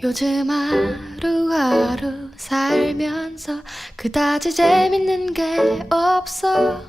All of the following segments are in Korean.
요즘 하루하루 살면서 그다지 재밌는 게 없어.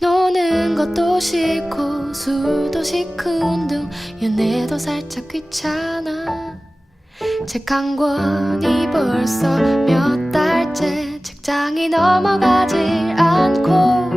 노는 것도 싫고 술도 시큰둥 연애도 살짝 귀찮아. 책 한 권이 벌써 몇달 째 책장이 넘어가질 않고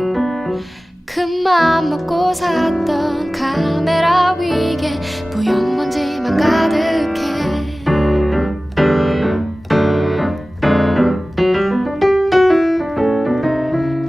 큰맘 먹고 샀던 카메라 위에 뿌연 먼지만 가득해.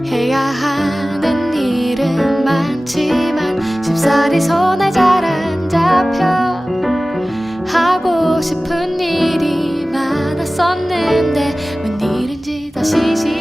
해야 하는 일은 많지만 쉽사리 손에 잘 안 잡혀 하고 싶은 일이 많았었는데 嘻嘻。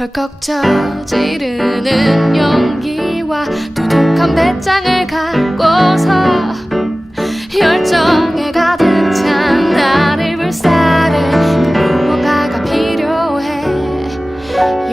벌컥 저지르는 용기와 두둑한 배짱을 갖고서 열정에 가득 찬 나를 불사를 그 무언가가 필요해.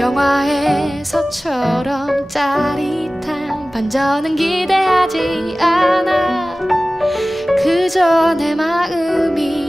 영화에서처럼 짜릿한 반전은 기대하지 않아. 그저 내 마음이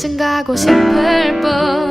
한 번쯤 가고 싶을 뿐.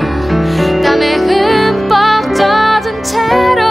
땀에 흠뻑 젖은 채로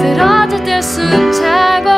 쓰러질 때 숨 차고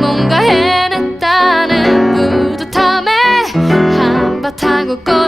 뭔가 해냈다는 뿌듯함에 한바탕 웃고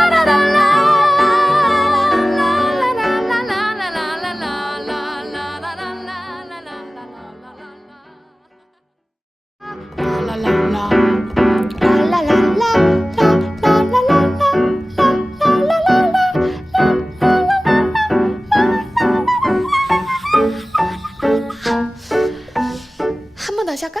한 번 다시 할까?